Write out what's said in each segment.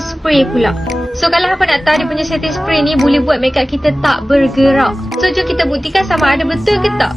spray pula. So kalau apa nak tahu dia punya setting spray ni boleh buat makeup kita tak bergerak. So jom kita buktikan sama ada betul ke tak.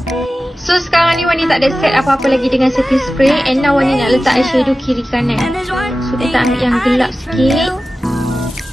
So sekarang ni Wani tak ada set apa-apa lagi dengan setting spray and now Wani nak letak eyeshadow kiri kanan. So kita ambil yang gelap sikit.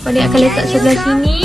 Wani akan letak sebelah sini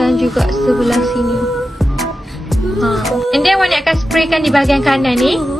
dan juga sebelah sini. Ha. And then Wani akan spraykan di bahagian kanan ni.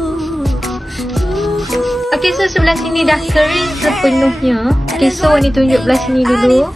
Okay, so sebelah sini dah kering sepenuhnya. Okay, so Wani tunjuk belah sini dulu.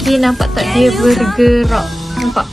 Okay, nampak tak dia bergerak? Nampak?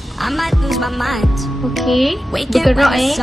Okay, bergerak eh.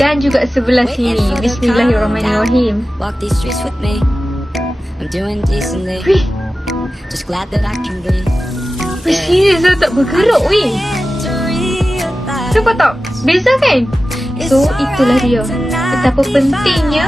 Dan juga sebelah sini. Bismillahirrahmanirrahim. Wih, wih serius lah tak bergerak weh. Nampak tak? Beza kan? So, itulah dia. Betapa pentingnya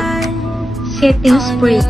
setting spray.